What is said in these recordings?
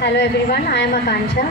Hello everyone, I am Akansha.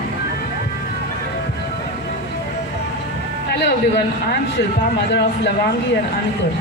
Hello everyone, I am Shilpa, mother of Lavangi and Anikur.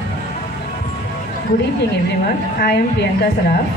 Good evening everyone. I am Priyanka Saraf.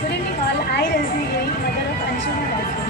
Good evening all, I Rajni Giri, mother of Anshuna Vasu.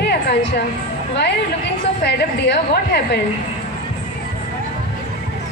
Hey Akansha, why are you looking so fed up dear? What happened?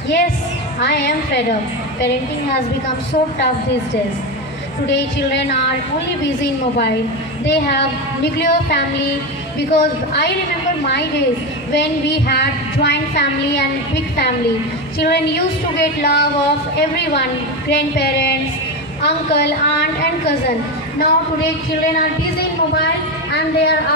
Yes, I am fed up. Parenting has become so tough these days. Today children are only busy in mobile. They have nuclear family because I remember my days when we had joint family and big family. Children used to get love of everyone, grandparents, uncle, aunt and cousin. Now today children are busy in mobile and they are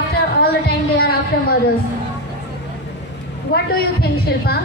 after all the time they are after mothers. What do you think Shilpa?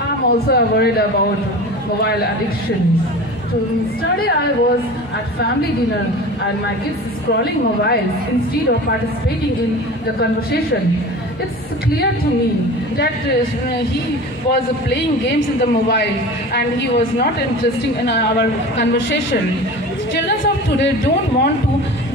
I'm also worried about mobile addictions. Yesterday I was at family dinner and my kids scrolling mobiles instead of participating in the conversation. It's clear to me that uh, he was playing games in the mobile and he was not interested in our conversation. Children of today don't want to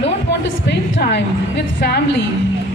don't want to spend time with family,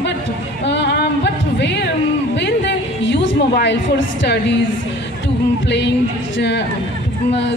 but uh, um, but when, when they use mobile for studies, to um, playing uh, um,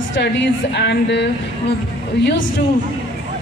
studies and uh, used to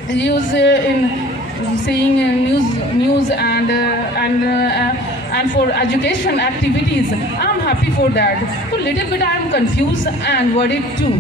use uh, in seeing uh, news news and uh, and uh, and for education activities. I'm happy for that. So little bit i'm confused and worried too.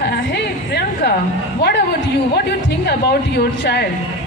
Uh, hey priyanka what about you? What do you think about your child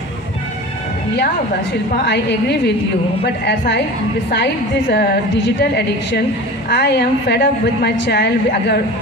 Yeah, Shilpa, I agree with you. But aside, beside this uh, digital addiction, I am fed up with my child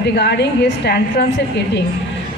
regarding his tantrums and eating.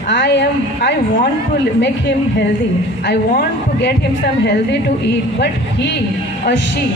I am. I want to make him healthy. I want to get him some healthy to eat. But he or she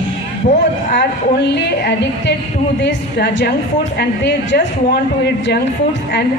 both are only addicted to this uh, junk foods, and they just want to eat junk foods, and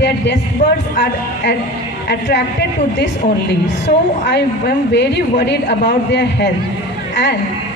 their buds are at, attracted to this only. So I am very worried about their health, and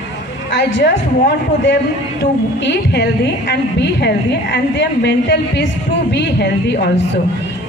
I just want to them to eat healthy and be healthy, and their mental peace to be healthy also.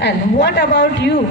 And what about you?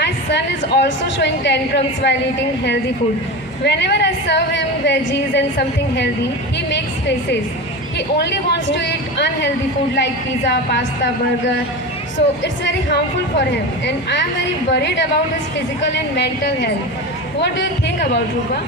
My son is also showing tantrums while eating healthy food. Whenever I serve him veggies and something healthy, he makes faces. He only wants to eat unhealthy food like pizza, pasta, burger. So it's very harmful for him and I am very worried about his physical and mental health. What do you think about Rupa?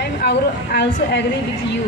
I am also agree with you.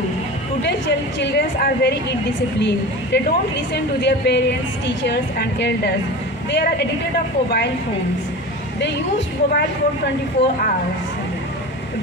Today's chil- children are very indisciplined. They don't listen to their parents, teachers and elders. They are addicted of mobile phones. They use mobile phone 24 hours.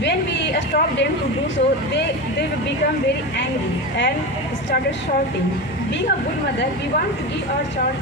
When we stop them to do so, they, they become very angry and started shouting. Being a good mother, we want to give our child,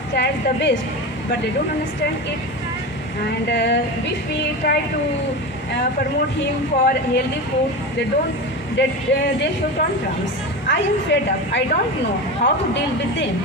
the best, but they don't understand it. And uh, if we try to uh, promote him for healthy food, they don't. They, uh, they show tantrums. I am fed up. I don't know how to deal with them.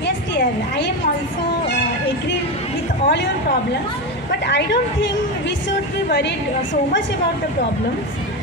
Yes, dear. I am also uh, agree with all your problems, but I don't think we should be worried uh, so much about the problems.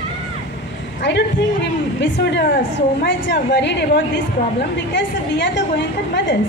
I don't think we, we should uh, so much uh, worried about this problem because we are the Goenka mothers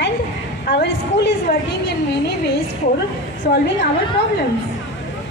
and our school is working in many ways for solving our problems.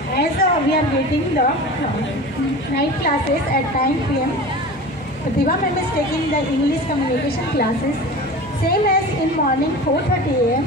As uh, we are getting the uh, night classes at 9 pm, Diva ma'am is taking the English communication classes same as in morning 4.30 am.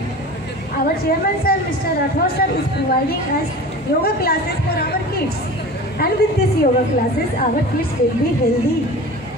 Our chairman sir, Mr. Rathore sir is providing us yoga classes for our kids. And with these yoga classes, our kids will be healthy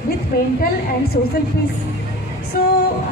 with mental and social peace. So,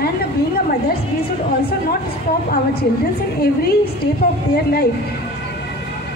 and being a mother, we should also not stop our children in every step of their life.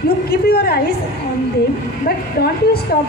You keep your eyes on them, but don't you stop.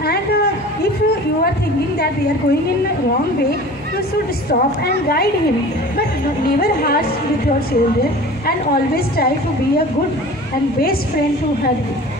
And uh, if you, you are thinking that they are going in the wrong way, you should stop and guide him. But never harsh with your children and always try to be a good and best friend to her.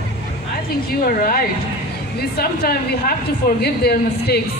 I think you are right. We sometimes we have to forgive their mistakes,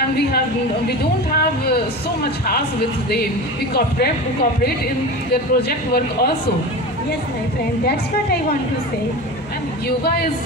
and we have we don't have uh, so much harsh with them. We cooperate, we cooperate in their project work also. Yes, my friend, that's what I want to say. And yoga is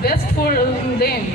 best for um, them.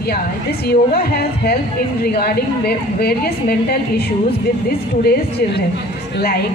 Yeah, this yoga has helped in regarding various mental issues with these today's children, like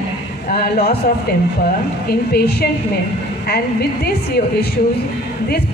uh, loss of temper, impatientment, and with these issues, these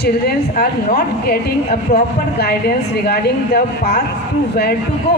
children are not getting a proper guidance regarding the path to where to go.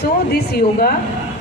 So this yoga,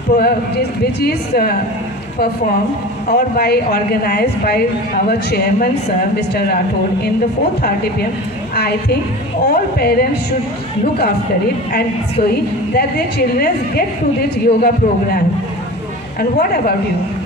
which is uh, performed or by organized by our chairman sir Mr. Rathod in the 4.30 pm I think all parents should look after it and see that their children get to this yoga program and what about you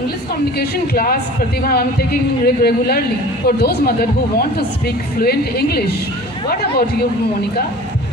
English communication class, Pratibha, I'm taking regularly for those mothers who want to speak fluent English. What about you, Monica?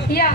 Yeah,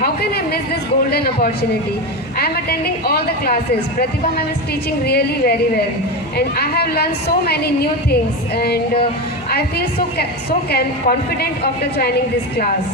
how can I miss this golden opportunity? I am attending all the classes. Pratibha ma'am is teaching really very well. And I have learned so many new things and uh, I feel so, so confident after joining this class.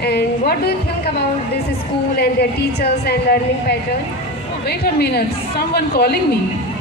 And what do you think about this school and their teachers and learning pattern? Oh, wait a minute, someone calling me.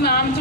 Ma'am,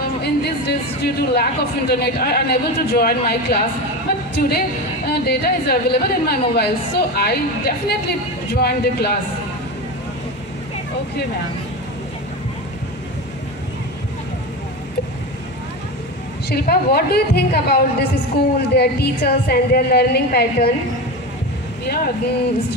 um, in these days due to lack of internet, I am unable to join my class. But today, uh, data is available in my mobile, so I definitely joined the class. Okay, ma'am. Shilpa, what do you think about this school, their teachers and their learning pattern? Yeah,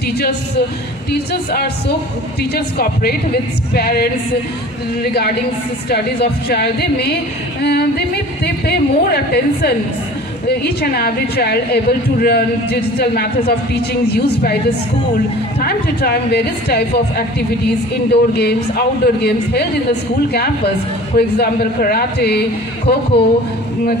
teachers uh, teachers are so teachers cooperate with parents regarding studies of child. They may uh, they may they pay more attention Uh, each and every child able to learn digital methods of teaching used by the school. Time to time, various type of activities, indoor games, outdoor games held in the school campus. For example, karate, kho mm,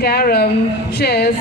carom, chess,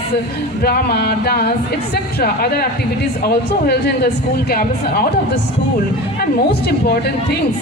drama, dance, etc. Other activities also held in the school campus and out of the school. And most important things,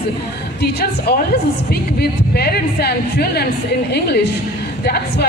teachers always speak with parents and children in English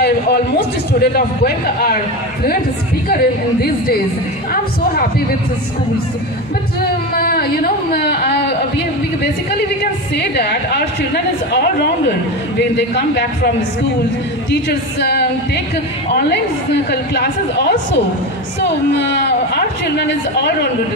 why almost students of Goenka are fluent speaker in, in, these days. I'm so happy with the schools. But, um, uh, you know, uh, uh, we, we, basically we can say that our children is all-rounded. When they come back from school, teachers um, take online uh, classes also. So um, uh, our children is all-rounded.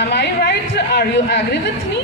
Am I right? Are you agree with me?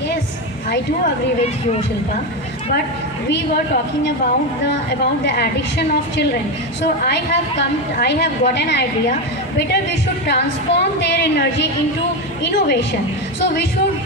Yes, I do agree with you, Shilpa but we were talking about the about the addiction of children. So i have come i have got an idea. Better we should transform their energy into innovation. So we should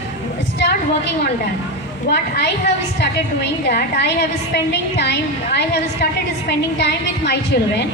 start working on that. What I have started doing that I have spending time I have started spending time with my children.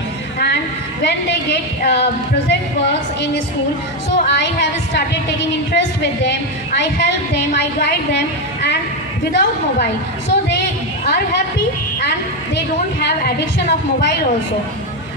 And when they get uh, project works in school so I have started taking interest with them. I help them I guide them without mobile. So they are happy and they don't have addiction of mobile also.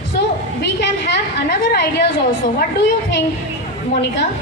So we can have another ideas also. What do you think, Monica?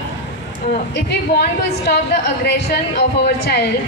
Uh, if we want to stop the aggression of our child,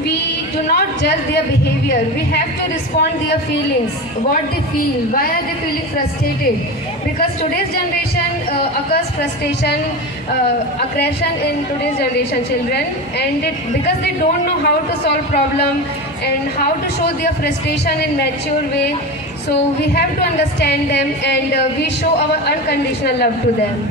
we do not judge their behavior. We have to respond their feelings, what they feel, why are they feeling frustrated. Because today's generation uh, occurs frustration, uh, aggression in today's generation children and it, because they don't know how to solve problem and how to show their frustration in mature way. So we have to understand them and uh, we show our unconditional love to them.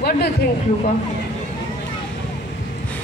What do you think, Rupa?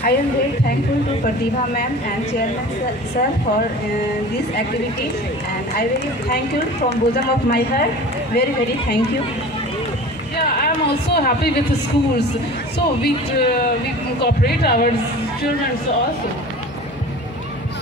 I am very thankful to Pratibha ma'am and Chairman sir for uh, this activity and I very thank you from bosom of my heart. Very, very thank you. Yeah, I am also happy with the schools. So we, uh, we incorporate our children also.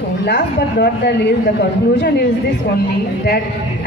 So last but not the least, the conclusion is this only that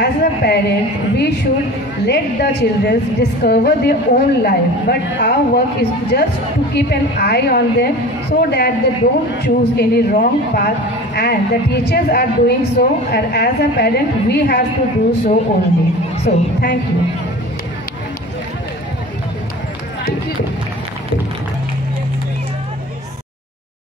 as a parent, we should let the children discover their own life. But our work is just to keep an eye on them so that they don't choose any wrong path and the teachers are doing so and as a parent, we have to do so only. So thank you.